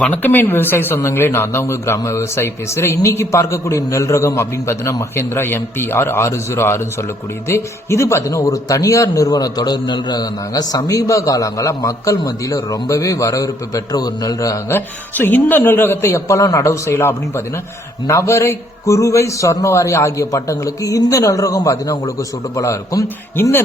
வணக்கம் என் விவசாய சொந்தங்களே நான் தான் உங்கள் கிராம விவசாயி பேசுகிறேன் இன்னைக்கு பார்க்கக்கூடிய நெல் ரகம் அப்படின்னு பார்த்தீங்கன்னா மகேந்திரா எம்பிஆர் ஆறு ஜீரோ ஆறுன்னு சொல்லக்கூடியது. இது பார்த்தீங்கன்னா ஒரு தனியார் நிறுவனத்தோட ஒரு நெல் ரகம் தாங்க. சமீப காலங்களில் மக்கள் மத்தியில் ரொம்பவே வரவேற்பு பெற்ற ஒரு நெல் ரகங்க. ஸோ இந்த நெல் ரகத்தை எப்போல்லாம் நடவு செய்யலாம் அப்படின்னு பார்த்தீங்கன்னா நவரை குருவை சொர்ணவாரி ஆகிய பட்டங்களுக்கு இந்த நல்ரகம் பார்த்தீங்கன்னா உங்களுக்கு சூட்டபுளாக இருக்கும். இந்த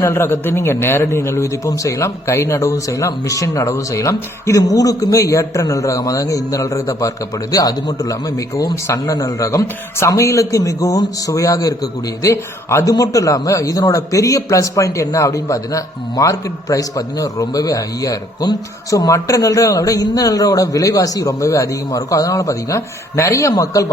நல்ரகத்தை நீங்கள் நேரடி நெல் விதிப்பும் செய்யலாம் கை நடவும் செய்யலாம் மிஷின் நடவும் செய்யலாம். இது மூணுக்குமே ஏற்ற நல்ரகமாக தாங்க இந்த நல்ரகத்தை பார்க்கப்படுது. அது மட்டும் இல்லாமல் மிகவும் சன்ன நல்ரகம் சமையலுக்கு மிகவும் சுவையாக இருக்கக்கூடியது. அது மட்டும் இல்லாமல் இதனோட பெரிய ப்ளஸ் பாயிண்ட் என்ன அப்படின்னு பார்த்தீங்கன்னா மார்க்கெட் ப்ரைஸ் பார்த்தீங்கன்னா ரொம்பவே ஹையாக இருக்கும். ஸோ மற்ற நல்ரகங்களை விட இந்த நல்ரகோட விலைவாசி ரொம்பவே அதிகமாக இருக்கும். அதனால பார்த்தீங்கன்னா நிறைய மக்கள்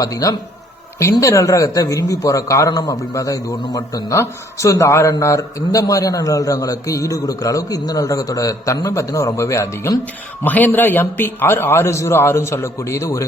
பார்த்தீங்கன்னா இந்த நல்ரகத்தை விரும்பி போற காரணம் அப்படின்னு பார்த்தா இது ஒன்று மட்டும்தான். ஸோ இந்த ஆர்என்ஆர் இந்த மாதிரியான நெல் ரகங்களுக்கு ஈடு கொடுக்குற அளவுக்கு இந்த நல்ரகத்தோட தன்மை பார்த்தீங்கன்னா ரொம்பவே அதிகம். மகேந்திரா எம்பி ஆர் ஆறு ஜீரோ ஆறுன்னு சொல்லக்கூடியது ஒரு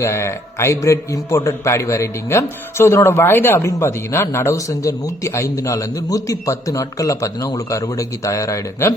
ஹைபிரிட் இம்போர்ட்டட் பேடி வெரைட்டிங்க ஸோ இதனோட வயது அப்படின்னு பார்த்தீங்கன்னா நடவு செஞ்ச நூற்றி ஐந்து நாள்லேருந்து நூற்றி பத்து நாட்களில் பார்த்தீங்கன்னா உங்களுக்கு அறுவடைக்கு தயாராகிடுங்க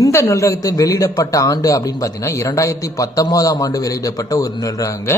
இந்த நெல் ரகத்தை வெளியிடப்பட்ட ஆண்டு அப்படின்னு பார்த்தீங்கன்னா இரண்டாயிரத்தி பத்தொன்பதாம் ஆண்டு வெளியிடப்பட்ட ஒரு நெல் ரகங்க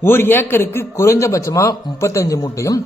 ஒரு ஏக்கருக்கு குறைஞ்சபட்சமாக முப்பத்தஞ்சு மூட்டையும்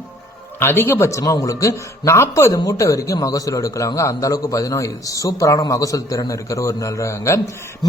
அதிகபட்சமாக உங்களுக்கு நாற்பது மூட்டை வரைக்கும் மகசூல் எடுக்கிறாங்க அந்த அளவுக்கு பார்த்தீங்கன்னா சூப்பரான மகசூல் திறன் இருக்கிற ஒரு நெல்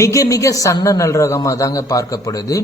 மிக மிக சன்ன நல்ரகமாக தாங்க பார்க்கப்படுது.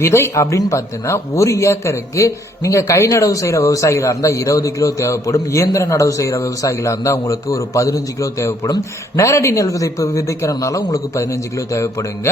விதை அப்படின்னு பார்த்தீங்கன்னா ஒரு ஏக்கருக்கு நீங்கள் கை நடவு செய்கிற விவசாயிகளாக இருந்தால் இருபது கிலோ தேவைப்படும். இயந்திர நடவு செய்கிற விவசாயிகளாக இருந்தால் உங்களுக்கு ஒரு பதினஞ்சு கிலோ தேவைப்படும். நேரடி நெல் விதைப்பு விதைக்கிறதுனால உங்களுக்கு பதினஞ்சு கிலோ தேவைப்படுங்க.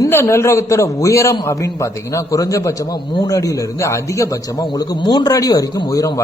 இந்த நெல் ரகத்தோட உயரம் அப்படின்னு பார்த்தீங்கன்னா குறைஞ்சபட்சமாக மூணு அடியிலிருந்து அதிகபட்சமாக உங்களுக்கு மூன்று அடி வரைக்கும் உயரம்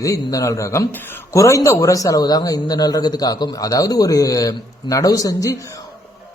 இது இந்த நல் ரகம். குறைந்த உர செலவு தாங்க இந்த நல் ரகத்துக்கு ஆகும் அதாவது ஒரு நடவு செஞ்சு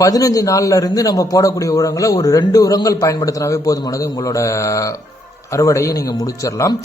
பதினஞ்சு நாள்ல இருந்து நம்ம போடக்கூடிய உரங்களை ஒரு ரெண்டு உரங்கள் பயன்படுத்தினாவே போதுமானது. உங்களோட அறுவடையை நீங்க முடிச்சிடலாம்.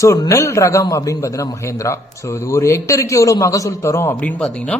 ஸோ நெல் ரகம் அப்படின்னு பார்த்தீங்கன்னா மகேந்திரா. ஸோ இது ஒரு ஹெக்டருக்கு எவ்வளோ மகசூல் தரும் அப்படின்னு பார்த்தீங்கன்னா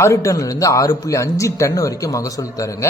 ஆறு டன்லேருந்து ஆறு புள்ளி அஞ்சு டன் வரைக்கும் மகசூல் தருங்க.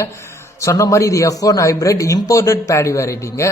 சொன்ன மாதிரி இது F one hybrid imported paddy வெரைட்டிங்க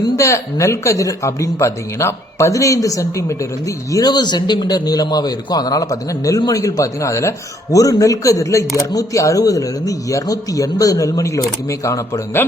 இந்த நெல் கதிர் அப்படின்னு பார்த்தீங்கன்னா பதினைந்து சென்டிமீட்டர் இருந்து இருபது சென்டிமீட்டர் நீளமாகவே இருக்கும். அதனால் பார்த்தீங்கன்னா நெல்மணிகள் பார்த்தீங்கன்னா அதில் ஒரு நெல்கதிரில் இரநூத்தி அறுபதுலேருந்து இரநூத்தி எண்பது நெல்மணிகள் வரைக்குமே காணப்படுங்க.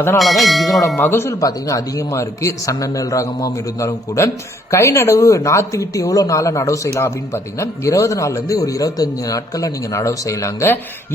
அதனால தான் இதனோட மகசூல் பார்த்தீங்கன்னா அதிகமாக இருக்குது சன்ன நெல் ரகமாகவும் இருந்தாலும் கூட. கை நடவு நாற்று விட்டு எவ்வளோ நாளாக நடவு செய்யலாம் அப்படின்னு பார்த்தீங்கன்னா இருபது நாள்லேருந்து ஒரு இருபத்தஞ்சு நாட்களில் நீங்கள் நடவு செய்யலாங்க.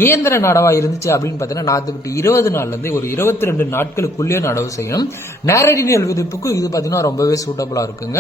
இயந்திர நடவாக இருந்துச்சு அப்படின்னு பார்த்தீங்கன்னா நாற்று விட்டு இருபது நாள்லேருந்து ஒரு இருபத்தி ரெண்டு நாட்களுக்குள்ளேயே நடவு செய்யணும். நேரடி நெல் விதிப்புக்கும் இது பார்த்தீங்கன்னா ரொம்பவே சூட்டபுளாக இருக்குங்க.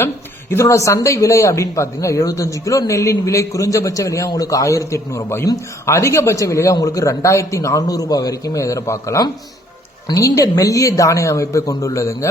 இதனோட சந்தை விலை அப்படின்னு பார்த்தீங்கன்னா எழுபத்தஞ்சு கிலோ நெல்லின் விலை குறைஞ்சபட்ச விலையாக உங்களுக்கு ஆயிரத்தி எட்நூறு ரூபாயும் அதிகபட்ச விலையாக உங்களுக்கு ரெண்டாயிரத்தி நானூறு ரூபாய் வரைக்குமே எதிர்பார்க்கலாம். நீண்ட மெல்லிய தானிய அமைப்பை கொண்டுள்ளதுங்க.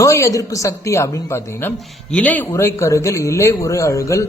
நோய் எதிர்ப்பு சக்தி அப்படின்னு பார்த்தீங்கன்னா இலை உரைக்கருகள் இலை உரை அழுகல்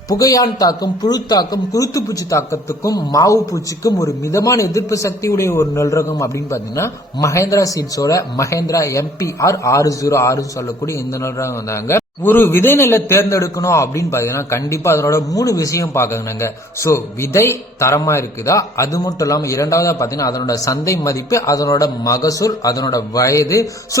புகையான் தாக்கம் புழு தாக்கம் குருத்து பூச்சி தாக்கத்துக்கும் மாவு பூச்சிக்கும் ஒரு மிதமான எதிர்ப்பு சக்தி உடைய ஒரு நெல் ரகம் அப்படின்னு பார்த்தீங்கன்னா மகேந்திரா சீட்ஸோட மகேந்திரா எம்பிஆர் ஆறு ஜீரோ ஆறுன்னு சொல்லக்கூடிய இந்த நெல் ரகம் தாங்க. ஒரு விதை நெல்லை தேர்ந்தெடுக்கணும் அப்படின்னு பார்த்தீங்கன்னா கண்டிப்பாக அதனோட மூணு விஷயம் பார்க்கணுங்க. ஸோ விதை தரமாக இருக்குதா? அது மட்டும் இல்லாமல் இரண்டாவதாக பார்த்தீங்கன்னா அதனோட சந்தை மதிப்பு அதனோட மகசூல் அதனோட வயது. ஸோ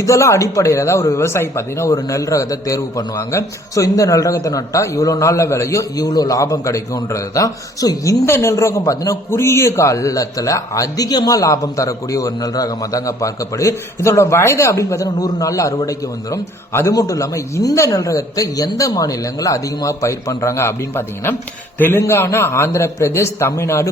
இதெல்லாம் அடிப்படையில் தான் ஒரு விவசாயி பார்த்தீங்கன்னா ஒரு நெல் ரகத்தை தேர்வு பண்ணுவாங்க. ஸோ இந்த நெல் ரகத்தை நட்டால் இவ்வளோ நாளில் விலையோ இவ்வளோ லாபம் கிடைக்கும்ன்றது தான். ஸோ இந்த நெல் ரகம் பார்த்தீங்கன்னா குறுகிய காலத்தில் அதிகமாக லாபம் தரக்கூடிய ஒரு நெல் ரகமாக தாங்க பார்க்கப்படுது. இதனோட வயது அப்படின்னு பார்த்தீங்கன்னா நூறு நாளில் அறுவடைக்கு வந்துடும் அது மட்டும் இல்லாமல் இந்த நெல் ரகத்தை எந்த மாநிலங்களில் அதிகமாக பயிர் பண்ணுறாங்க அப்படின்னு பார்த்தீங்கன்னா தெலுங்கானா ஆந்திர பிரதேஷ் தமிழ்நாடு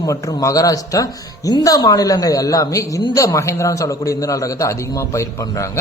மற்றும் மகாராஷ்டிரா இந்த மாநிலங்கள் எல்லாமே இந்த மகேந்திரான்னு சொல்லக்கூடிய இந்த நல்ரகத்தை அதிகமாக பயிர் பண்ணுறாங்க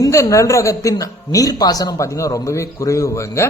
இந்த நெல் ரகத்தின் நீர் பாசனம் பார்த்தீங்கன்னா ரொம்பவே குறைவுங்க.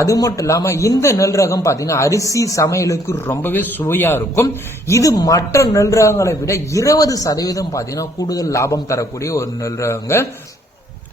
அது மட்டும் இல்லாமல் இந்த நெல் ரகம் பார்த்தீங்கன்னா அரிசி சமையலுக்கு ரொம்பவே சுவையாக இருக்கும். இது மற்ற நெல் ரகங்களை விட இருபது சதவீதம் பார்த்தீங்கன்னா கூடுதல் லாபம் தரக்கூடிய ஒரு நெல் ரகங்கள்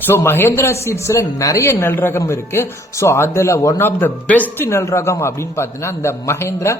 ஸோ மகேந்திரா சீட்ஸில் நிறைய நல் ரகம் இருக்கு. ஸோ அதில் ஒன் ஆஃப் த பெஸ்ட் நல் ரகம் அப்படின்னு பார்த்தீங்கன்னா இந்த மகேந்திரா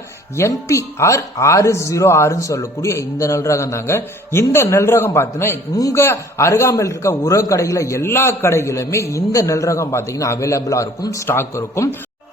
எம்பிஆர் ஆறு ஜீரோ ஆறுன்னு சொல்லக்கூடிய இந்த நல் ரகம் தாங்க. இந்த நல் ரகம் பார்த்தீங்கன்னா உங்கள் அருகாமையில் இருக்க உர கடையில் எல்லா கடைகளிலுமே இந்த நல் ரகம் பார்த்தீங்கன்னா அவைலபிளாக இருக்கும் ஸ்டாக் இருக்கும்.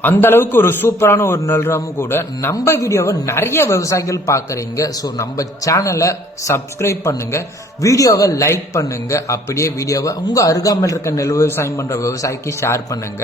அந்த அளவுக்கு ஒரு சூப்பரான ஒரு நிலவரம் கூட. நம்ம வீடியோவை நிறைய விவசாயிகள் பார்க்குறீங்க. ஸோ நம்ம சேனலை சப்ஸ்கிரைப் பண்ணுங்க. வீடியோவை லைக் பண்ணுங்க. அப்படியே வீடியோவை உங்க அருகாமையில் இருக்க நெல் விவசாயம் பண்ற விவசாயிக்கு ஷேர் பண்ணுங்க.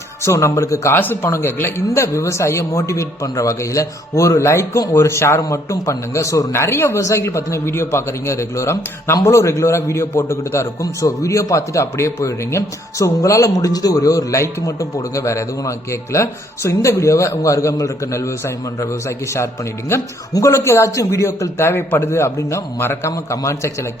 ஸோ நம்மளுக்கு காசு பணம் கேட்கல. இந்த விவசாயியை மோட்டிவேட் பண்ற வகையில ஒரு லைக்கும் ஒரு ஷேர் மட்டும் பண்ணுங்க. ஸோ நிறைய விவசாயிகள் பார்த்தீங்கன்னா வீடியோ பார்க்குறீங்க ரெகுலராக நம்மளும் ரெகுலராக வீடியோ போட்டுக்கிட்டு தான் இருக்கும். ஸோ வீடியோ பார்த்துட்டு அப்படியே போயிடுறீங்க. ஸோ உங்களால் முடிஞ்சது ஒரே ஒரு லைக் மட்டும் போடுங்க. வேற எதுவும் நான் கேட்கல. ஸோ இந்த வீடியோவை உங்க அருகாமல் இருக்க நெல் விவசாயம் பண்ற விவசாயிக்கு ஷேர் பண்ணிடுங்க. உங்களுக்கு ஏதாச்சும் வீடியோக்கள் தேவைப்படுது அப்படின்னா மறக்காம கமெண்ட் செக்ஷனில்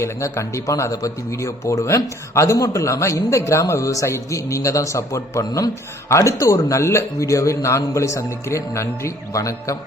கேளுங்க. கண்டிப்பா நான் அதை பத்தி வீடியோ போடுவேன். அது மட்டும் இல்லாம இந்த கிராம விவசாயிக்கு நீங்க தான் சப்போர்ட் பண்ணணும். அடுத்த ஒரு நல்ல வீடியோவில் நான் உங்களை சந்திக்கிறேன். நன்றி வணக்கம்.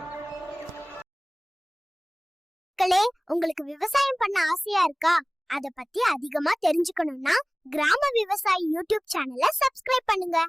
உங்களுக்கு விவசாயம் பண்ண ஆசையா இருக்கா? அத பத்தி அதிகமா தெரிஞ்சுக்கணும்னா கிராம விவசாயி யூடியூப் சேனலை சப்ஸ்கிரைப் பண்ணுங்க.